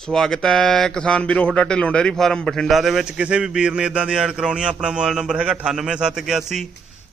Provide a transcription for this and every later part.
ਸਵਾਗਤ ਹੈ ਕਿਸਾਨ ਵੀਰੋ, ਤੁਹਾਡਾ ਢਿੱਲੋਂ ਡੈਰੀ ਫਾਰਮ ਬਠਿੰਡਾ ਦੇ ਵਿੱਚ। ਕਿਸੇ ਵੀ ਵੀਰ ਨੇ ਇਦਾਂ ਦੀ ਐਡ ਕਰਾਉਣੀ ਆ, ਆਪਣਾ ਮੋਬਾਈਲ ਨੰਬਰ ਹੈਗਾ 98781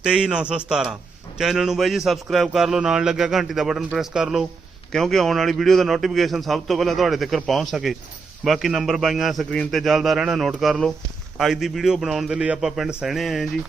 23917 ਚੈਨਲ ਨੂੰ ਬਾਈ ਜੀ ਸਬਸਕ੍ਰਾਈਬ ਕਰ ਲਓ, ਨਾਲ ਲੱਗਿਆ ਘੰਟੀ ਦਾ ਬਟਨ ਪ੍ਰੈਸ ਕਰ ਲਓ, ਕਿਉਂਕਿ ਆਉਣ ਵਾਲੀ ਵੀਡੀਓ ਦਾ ਨੋਟੀਫਿਕੇਸ਼ਨ ਸਭ ਤੋਂ ਪਹਿਲਾਂ ਤੁਹਾਡੇ ਤੱਕ ਪਹੁੰਚ ਸਕੇ। ਬਾਕੀ ਨੰਬਰ ਬਾਈਆਂ ਸਕਰੀਨ ਤੇ ਚੱਲਦਾ ਰਹਿਣਾ ਨੋਟ ਕਰ ਲਓ। ਅੱਜ ਦੀ ਵੀਡੀਓ ਬਣਾਉਣ ਦੇ ਲਈ ਆਪਾਂ ਪਿੰਡ ਸਹਿਣੇ ਆਏ ਜੀ,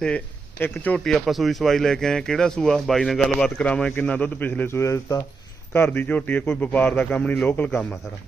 ਤੇ ਇੱਕ ਝੋਟੀ ਆਪਾਂ ਸੂਈ ਸਵਾਈ ਲੈ ਕੇ ਆਏ ਕਿਹੜਾ ਸੂਆ? ਬਾਈ ਨਾਲ ਗੱਲਬਾਤ ਕਰਾਵਾਂ ਕਿੰਨਾ ਦੁੱਧ ਪਿਛਲੇ ਸੂਏ ਦਿੱਤਾ। ਘਰ ਦੀ ਝੋਟੀ ਹੈ, ਕੋਈ ਵਪਾਰ ਦਾ ਕੰਮ ਨਹੀਂ ਲੋਕਲ ਕੰਮ ਆ ਸਾਰਾ।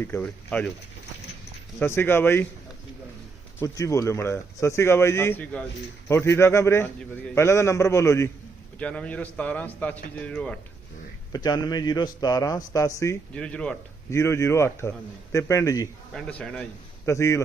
ਠੀਕ ਹੈ ਵੀਰੇ ਆ ਜਾਓ। ਸਤਿ ਸ਼੍ਰੀ ਅਕਾਲ ਬਾਈ। ਉੱਚੀ ਬੋਲੇ ਮੜਾਇਆ ਸਤਿ ਸ਼੍ਰੀ ਅਕਾਲ ਬਾਈ ਜੀ। ਸ਼੍ਰੀ ਅਕਾਲ ਜੀ। ਹੋਰ ਠੀਕ ਠਾਕ ਆ ਵੀਰੇ? ਹਾਂਜੀ ਵਧੀਆ ਜੀ। ਪਹਿਲਾਂ ਦਾ ਨੰਬਰ ਬੋਲੋ ਜੀ। 95017 87008 95017 87 008 008 ਹਾਂਜੀ। ਤੇ ਪਿੰਡ ਜੀ? ਪਿੰਡ ਸੈਣਾ ਜੀ। ਤਹਿਸੀਲ?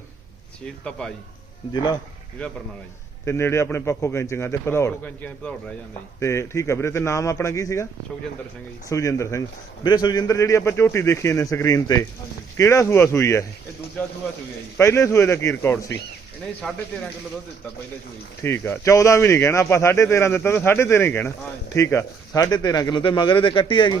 ਸ਼ੀਰ ਤਪਾ ਜੀ। ਜ਼ਿਲ੍ਹਾ? ਜ਼ਿਲ੍ਹਾ ਬਰਨਾਲਾ ਜੀ। ਤੇ ਨੇੜੇ ਆਪਣੇ ਪੱਖੋ ਕੈਂਚੀਆਂ ਤੇ ਭਦੌੜ। ਕੰਚੀਆਂ ਭਦੌੜ ਰਹਿ ਜਾਂਦਾ ਜੀ। ਤੇ ਠੀਕ ਹੈ ਵੀਰੇ ਤੇ ਨਾਮ ਆਪਣਾ ਕੀ ਸੀਗਾ? ਸੁਖਜਿੰਦਰ ਸਿੰਘ ਜੀ। ਸੁਖਜਿੰਦਰ ਸਿੰਘ। ਵੀਰੇ ਸੁਖਜਿੰਦਰ ਜਿਹੜੀ ਆਪਾਂ ਝੋਟੀ ਦੇਖੀ ਨੇ ਸਕਰੀਨ ਤੇ ਹਾਂਜੀ। ਕਿਹੜਾ ਸੂਆ ਸੂਈ ਹੈ ਇਹ? ਇਹ ਦੂਜਾ ਸੂਆ ਚੁਗਿਆ ਜੀ। ਪਹਿਲੇ ਸੂਏ ਦਾ ਕੀ ਰਿਕਾਰਡ ਸੀ? ਇਹਨੇ 13.5 ਕਿਲੋ ਦੁੱਧ ਦਿੱਤਾ ਪਹਿਲੇ ਸੂਈ ਠੀਕ ਆ 14 ਵੀ ਨਹੀਂ ਕਹਿਣਾ ਆਪਾਂ 13.5 ਦਿੱਤਾ ਤਾਂ 13.5 ਹੀ ਕਹਿਣਾ। ਠੀਕ ਆ 13.5 ਕਿਲੋ ਤੇ ਮਗਰ ਇਹਦੇ ਕੱਟੀ ਹੈਗੀ?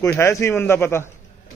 ਕੋਈ ਹੈ ਸੀਮਨ ਦਾ ਪਤਾ।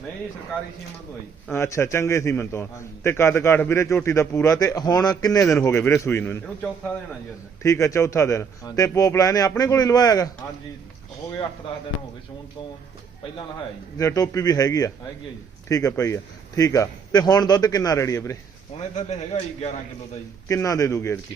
ਨਹੀਂ ਸਰਕਾਰੀ ਸੀਮਾ ਤੋਂ ਜੀ। ਅੱਛਾ ਚੰਗੇ ਸੀਮਨ ਤੋਂ। ਹਾਂਜੀ। ਤੇ ਕੱਦ ਕਾਠ ਵੀਰੇ ਝੋਟੀ ਦਾ ਪੂਰਾ ਤੇ ਹੁਣ ਕਿੰਨੇ ਦਿਨ ਹੋ ਗਏ ਵੀਰੇ ਸੂਈ ਨੂੰ? ਇਹਨੂੰ? ਚੌਥਾ ਦੇਣਾ ਜੀ ਅੱਜ। ਠੀਕ ਆ ਚੌਥਾ ਦਿਨ। ਹਾਂਜੀ। ਤੇ ਪੋਪਲਾ ਨੇ ਆਪਣੇ ਕੋਲ ਹੀ ਲਵਾਇਆਗਾ? ਹਾਂਜੀ ਹੋ ਗਏ 8-10 ਦਿਨ ਹੋ ਗਏ ਸੂਣ ਤੋਂ ਪਹਿਲਾਂ ਲਹਾਇਆ ਜੀ। ਜੇ ਟੋਪੀ ਵੀ ਹੈਗੀ ਆ। ਹੈਗੀ ਆ ਜੀ। ਠੀਕ ਆ ਪਈ ਆ ਠੀਕ ਆ। ਤੇ ਹੁਣ ਦੁੱਧ ਕਿੰਨਾ ਰੈਡੀ ਆ ਵੀਰੇ? ਹੁਣ ਇਹ ਥੱਲੇ ਹੈਗਾ ਜੀ 11 ਕਿਲੋ ਦਾ ਜੀ। ਕਿੰਨਾ ਦੇ ਦੂਗੇ ਇਹਦੀ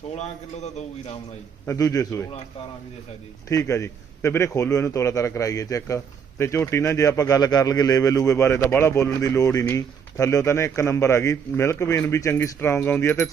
16 ਕਿਲੋ ਦਾ ਦਊਗੀ ਆਰਾਮ ਨਾਲ ਜੀ। ਦੂਜੇ ਸੂਏ। 16 17 ਵੀ ਦੇ ਸਕਦੀ। ਜੀ ਠੀਕ ਆ ਜੀ। ਤੇ ਵੀਰੇ ਖੋਲੋ ਇਹਨੂੰ ਤੋਰਾ ਤਾਰਾ ਕਰਾਈਏ ਚੈੱਕ। ਤੇ ਝੋਟੀ ਨਾ ਜੇ ਆਪਾਂ ਗੱਲ ਕਰ ਲਈਏ ਲੇਵੇ ਲੂਵੇ ਬਾਰੇ ਤਾਂ ਬਾਹਲਾ ਬੋਲਣ ਦੀ ਲੋੜ ਹੀ ਨਹੀਂ। ਥੱਲੇ ਤਾਂ ਨਾ ਇੱਕ ਨੰਬਰ ਆ ਗਈ। ਮਿਲਕ ਵੇਨ ਵੀ ਚੰਗੀ ਸਟਰੋਂਗ ਆਉਂਦੀ ਹੈ ਤੇ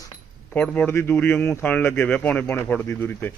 ਫੁੱਟ ਫੁੱਟ ਦੀ ਦੂਰੀ ਵਾਂਗੂ ਥਣ ਲੱਗੇ ਹੋਏ ਆ, ਪੌਣੇ ਪੌਣੇ ਫੁੱਟ ਦੀ ਦੂਰੀ ਤੇ।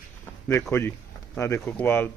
ਦੇਖੋ ਜੀ ਆ ਦੇਖੋ ਕਵਾਲ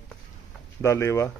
ਦਾ ਲੇਵਾ।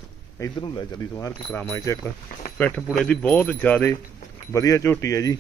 ਇਧਰ ਨੂੰ ਲੈ ਚੱਲੀ ਸਮਾਰ ਕੇ ਕਰਾਵਾਂ ਚੈੱਕ ਪਿੱਠ ਪੁੜੇ ਦੀ ਬਹੁਤ ਜ਼ਿਆਦੇ ਵਧੀਆ ਝੋਟੀ ਹੈ ਜੀ।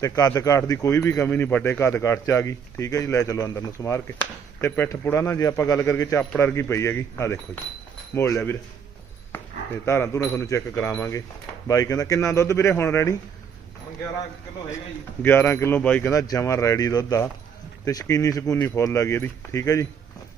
ਤੇ ਕੱਦ ਕਾਠ ਦੀ ਕੋਈ ਵੀ ਕਮੀ ਨਹੀਂ ਵੱਡੇ ਕੱਦ ਕਾਠ ਚ ਆ ਗਈ। ਠੀਕ ਹੈ ਜੀ ਲੈ ਚਲੋ ਅੰਦਰ ਨੂੰ ਸਮਾਰ ਕੇ। ਤੇ ਪਿੱਠ ਪੁੜਾ ਨਾ ਜੇ ਆਪਾਂ ਗੱਲ ਕਰਕੇ ਚਾਪੜ ਵਰਗੀ ਪਈ ਹੈਗੀ। ਆ ਦੇਖੋ ਜੀ ਮੋੜ ਲਿਆ ਵੀਰੇ। ਤੇ ਧਾਰਾਂ ਧੂਰਾਂ ਤੁਹਾਨੂੰ ਚੈੱਕ ਕਰਾਵਾਂਗੇ। ਬਾਈ ਕਹਿੰਦਾ ਕਿੰਨਾ ਦੁੱਧ ਵੀਰੇ ਹੁਣ ਰੈਡੀ? ਹੁਣ 11 ਕਿਲੋ ਹੈਗਾ ਜੀ। 11 ਕਿਲੋ ਬਾਈ ਕਹਿੰਦਾ ਜਮਾ ਰੈਡੀ ਦੁੱਧ ਆ। ਤੇ ਸ਼ਕੀਨੀ ਸਕੂਨੀ ਫੁੱਲ ਲੱਗੀ ਇਹਦੀ ਠੀਕ ਹੈ ਜੀ?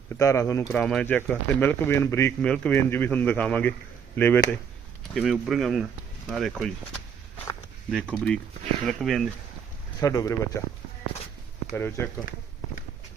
ਤੇ ਧਾਰਾਂ ਤੁਹਾਨੂੰ ਕਰਾਵਾਂਗੇ ਚੈੱਕ ਤੇ ਮਿਲਕ ਵੇਨ ਬਰੀਕ ਮਿਲਕ ਵੇਨ ਜੀ ਵੀ ਤੁਹਾਨੂੰ ਦਿਖਾਵਾਂਗੇ ਲੇਵੇ ਤੇ ਕਿਵੇਂ ਉੱਭਰੀਆਂ ਹੁਣ ਆ ਦੇਖੋ ਜੀ। ਦੇਖੋ ਬਰੀਕ ਮਿਲਕ ਵੇਨ ਛੱਡੋ ਵੀਰੇ ਬੱਚਾ। ਕਰਿਓ ਚੈੱਕ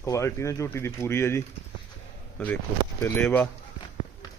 ਕੁਆਲਿਟੀ ਨਾ ਝੋਟੀ ਦੀ ਪੂਰੀ ਹੈ ਜੀ। ਆ ਦੇਖੋ ਤੇ ਲੇਵਾ।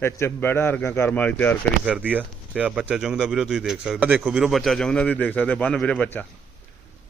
ਐਚ ਬੈੜਾ ਹਰਗਾ ਕਰਮ ਵਾਲੀ ਤਿਆਰ ਕਰੀ ਫਿਰਦੀ ਆ, ਤੇ ਆ ਬੱਚਾ ਚੁੰਗਦਾ ਵੀਰੋ, ਤੁਸੀਂ ਦੇਖ ਸਕਦੇ ਆ ਦੇਖੋ ਵੀਰੋ, ਬੱਚਾ ਚੁੰਗਦਾ ਤੁਸੀਂ ਦੇਖ ਸਕਦੇ ਬੰਨ ਵੀਰੇ ਬੱਚਾ।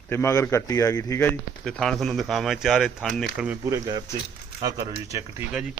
ਤੇ ਮਗਰ ਕੱਟੀ ਆ ਗਈ, ਠੀਕ ਹੈ ਜੀ? ਤੇ ਥਣ ਤੁਹਾਨੂੰ ਦਿਖਾਵਾਂ ਚਾਰੇ ਥਣ ਨਿਕਲਵੇਂ ਪੂਰੇ ਗੈਪ ਤੇ। ਆ ਕਰੋ ਜੀ ਚੈੱਕ ਠੀਕ ਆ ਜੀ?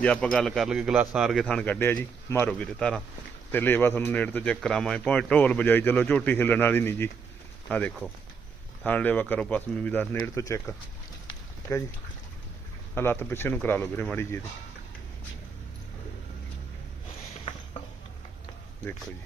ਜੇ ਆਪਾਂ ਗੱਲ ਕਰ ਲਈਏ ਗਲਾਸਾਂ ਅਰਗੇ ਥਣ ਕੱਢਿਆ ਜੀ, ਮਾਰੋ ਵੀਰੇ ਧਾਰਾਂ। ਤੇ ਲੇਵਾ ਤੁਹਾਨੂੰ ਨੇੜ ਤੋਂ ਚੈੱਕ ਕਰਾਵਾਂ ਭਾਵੇਂ ਢੋਲ ਵਜਾਈ ਚਲੋ, ਝੋਟੀ ਹਿੱਲਣ ਵਾਲੀ ਨਹੀਂ ਜੀ। ਆ ਦੇਖੋ, ਥਣ ਲੇਵਾ ਕਰੋ ਪਸਮੀ ਵੀ ਦਾ, ਨੇੜ ਤੋਂ ਚੈੱਕ। ਠੀਕ ਹੈ ਜੀ? ਆ ਲੱਤ ਪਿੱਛੇ ਨੂੰ ਕਰਾ ਲਓ ਵੀਰੇ ਮਾੜੀ ਜੀ ਇਹਦੀ। ਦੇਖੋ ਜੀ।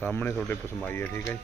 ਸਾਹਮਣੇ ਤੁਹਾਡੇ ਪਸਮਾਈ ਹੈ ਠੀਕ ਹੈ ਜੀ।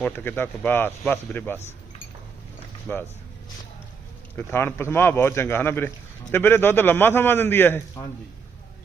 ਉੱਠ ਕੇ ਤੱਕ ਬਸ ਬਸ ਵੀਰੇ ਬਸ। ਬਸ। ਤੇ ਥਾਣ ਪਸਮਾ ਬਹੁਤ ਚੰਗਾ ਹਨਾ ਵੀਰੇ? ਤੇ ਵੀਰੇ ਦੁੱਧ ਲੰਮਾ ਸਮਾਂ ਦਿੰਦੀ ਆ ਇਹ? ਹਾਂਜੀ।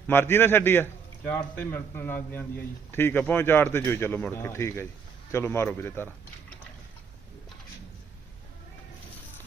ਮਰਜ਼ੀ ਨਾ ਛੱਡੀ ਆ ਚਾਰ ਤੇ ਮਿਲਣ ਲੱਗ ਜਾਂਦੀ ਹੈ ਜੀ। ਠੀਕ ਆ ਪਹੁੰਚ ਚਾਰ ਤੇ ਜੋ ਚਲੋ ਮੁੜ ਕੇ ਹਾਂ। ਠੀਕ ਹੈ ਜੀ। ਚਲੋ ਮਾਰੋ ਵੀਰੇ ਤਾਰਾ।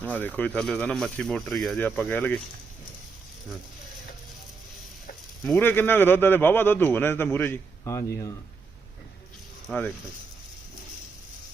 ਆ ਦੇਖੋ ਇਹ ਥੱਲੇ ਦਾ ਨਾ ਮੱਛੀ ਮੋਟਰ ਹੀ ਆ ਜੇ ਆਪਾਂ ਕਹਿ ਲਗੇ ਮੂਰੇ ਕਿੰਨਾ ਕੁ ਦੁੱਧ ਆ ਤੇ ਵਾਹਵਾ ਦੁੱਧ ਇਹ ਤਾਂ ਮੂਰੇ ਜੀ। ਹਾਂਜੀ ਹਾਂ। ਆ ਦੇਖੋ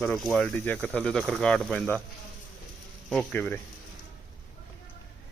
ਕਰੋ ਕੁਆਲਿਟੀ ਚੈੱਕ ਥੱਲੇ ਤਾਂ ਖਰਕਾਟ ਪੈਂਦਾ। ਓਕੇ ਵੀਰੇ।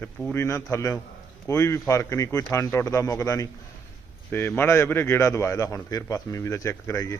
ਤੇ ਪੂਰੀ ਨਾ ਥੱਲੇ ਕੋਈ ਵੀ ਫ਼ਰਕ ਨਹੀਂ ਕੋਈ ਥਣ ਟੁੱਟਦਾ ਮੁੱਕਦਾ ਨਹੀਂ। ਤੇ ਮਾੜਾ ਜਿਹਾ ਵੀਰੇ ਗੇੜਾ ਦਵਾਇਆ ਦਾ ਹੁਣ ਫੇਰ ਪਸਮੀ ਵੀ ਦਾ ਚੈੱਕ ਕਰਾਈਏ।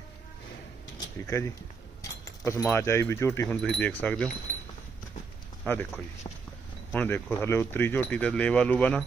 ਠੀਕ ਹੈ ਜੀ। ਪਸਮਾ ਚਾਈ ਵੀ ਝੋਟੀ ਹੁਣ ਤੁਸੀਂ ਦੇਖ ਸਕਦੇ ਹੋ। ਆ ਦੇਖੋ ਜੀ। ਹੁਣ ਦੇਖੋ ਥੱਲੇ ਉਤਰੀ ਝੋਟੀ ਤੇ ਲੇਵਾ ਲੂਵਾ ਨਾ।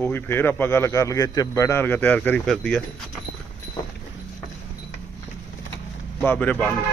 ਉਹੀ ਫੇਰ ਆਪਾਂ ਗੱਲ ਕਰ ਲਈਏ ਚ ਬੈੜਾ ਵਰਗਾ ਤਿਆਰ ਕਰੀ ਫਿਰਦੀ ਆ। ਬਾਬਰੇ ਬੰਦ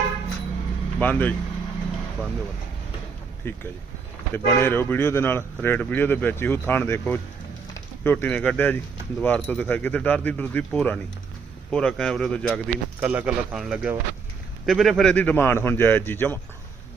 ਬੰਦ ਜੀ। ਬੰਦ ਠੀਕ ਹੈ ਜੀ। ਤੇ ਬਣੇ ਰਹੋ ਵੀਡੀਓ ਦੇ ਨਾਲ, ਰੇਟ ਵੀਡੀਓ ਦੇ ਵਿੱਚ ਹੀ ਥਾਣ ਦੇਖੋ ਝੋਟੀ ਨੇ ਕੱਢਿਆ ਜੀ, ਦੀਵਾਰ ਤੋਂ ਦਿਖਾਈ ਕਿਤੇ ਡਰਦੀ ਡਰਦੀ ਭੋਰਾ ਨਹੀਂ। ਭੋਰਾ ਕੈਮਰੇ ਤੋਂ ਜਗਦੀ ਨਹੀਂ, ਕੱਲਾ ਕੱਲਾ ਥਾਣ ਲੱਗਿਆ ਵਾ। ਤੇ ਵੀਰੇ, ਫਿਰ ਇਹਦੀ ਡਿਮਾਂਡ ਹੁਣ ਜਾਇਜ਼ ਜੀ, ਜਮਾ।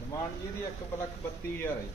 ਡਿਮਾਂਡ ਜੀ ਇਹਦੀ 1 ਲੱਖ 32000 ਹੈ ਜੀ।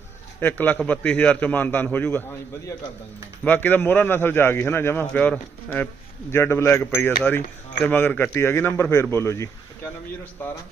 1 ਲੱਖ 32000 ਚ ਮਾਨਤਾਨ ਹੋ ਜਾਊਗਾ। ਹਾਂ ਜੀ ਵਧੀਆ ਕਰ ਦਾਂਗੇ ਬਾਕੀ ਦਾ ਮੋਹਰਾ ਨਸਲ ਚ ਆ ਗਈ ਹੈ ਨਾ ਜਮਾ ਪਿਓਰ। ਜੈਡ ਬਲੈਕ ਪਈ ਆ ਸਾਰੀ ਤੇ ਮਗਰ ਕੱਟੀ ਆ ਗਈ। ਨੰਬਰ ਫੇਰ ਬੋਲੋ ਜੀ। 95017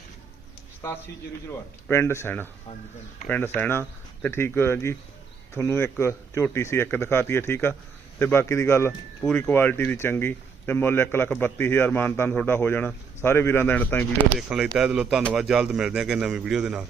87008 ਪਿੰਡ ਸੈਣਾ। ਹਾਂਜੀ ਭੈਣ ਪਿੰਡ। ਸੈਣਾ ਤੇ ਠੀਕ ਜੀ ਤੁਹਾਨੂੰ ਇੱਕ ਝੋਟੀ ਸੀ ਇੱਕ ਦਿਖਾਤੀ ਹੈ ਠੀਕ ਆ। ਤੇ ਬਾਕੀ ਦੀ ਗੱਲ ਪੂਰੀ ਕੁਆਲਿਟੀ ਦੀ ਚੰਗੀ ਤੇ ਮੁੱਲ 132000 ਮਾਨਤਾਨ ਤੁਹਾਡਾ ਹੋ ਜਾਣਾ। ਸਾਰੇ ਵੀਰਾਂ ਦਾ ਐਂਡ ਤਾਈਂ ਵੀਡੀਓ ਦੇਖਣ ਲਈ ਤਹਿ ਦਿਲੋਂ ਧੰਨਵਾਦ। ਜਲਦ ਮਿਲਦੇ ਹਾਂ ਕਿ ਨਵੀਂ ਵੀਡੀਓ ਦੇ ਨਾਲ।